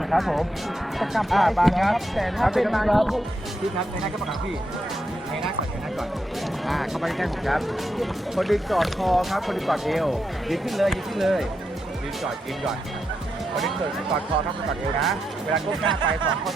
นะครับผมจกลับาบางครับแต่ถ้าเป็นบางพี่ครับในนั้นก็ประกับพี่ในนั้นก่อนในนั้นก่อนอ่าเข้าไปใกล้ผมครับ คนดึงกอดคอครับ คนดึงกอดเอวดึงขึ้นเลยดึงขึ้นเลยดึงกอดดึงกอดคนดึงกอดจอดคอครับกอดเอวนะ เวลาก้มหน้าไปสองคน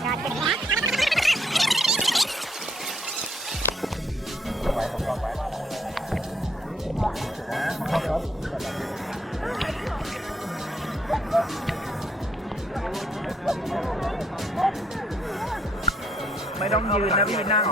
ไว้ของเราไว้ ไม่ต้องยืนนะพี่นั่ง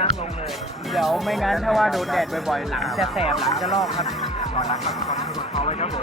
นั่งลงเลย เดี๋ยวไม่งั้นถ้าว่าโดนแดดบ่อยๆ หลังจะแสบหลังจะลอกครับก่อนหลังครับก่อนกอดคอไว้ครับผม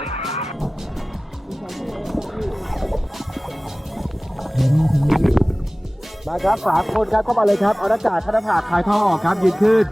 มาครับสามคนครับเข้ามาเลยครับเอาหน้ากากคาดผากคลายท่อออกครับยืนขึ้น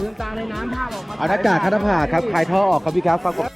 ลืมตาในน้ำภาพออกมาเอาหน้ากากคาดผากครับคลายท่อออกครับพี่ครับฟังผม